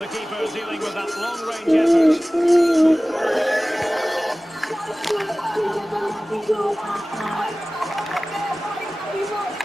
The keeper dealing with that long-range effort.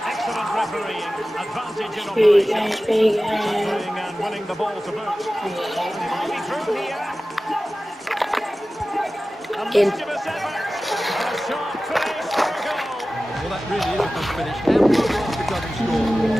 Excellent refereeing. Advantage in Big operation. Playing and winning the ball to boot. Might be through here. A In. mischievous effort. A sharp finish for a goal. Well, that really is a good finish. How good was the double score?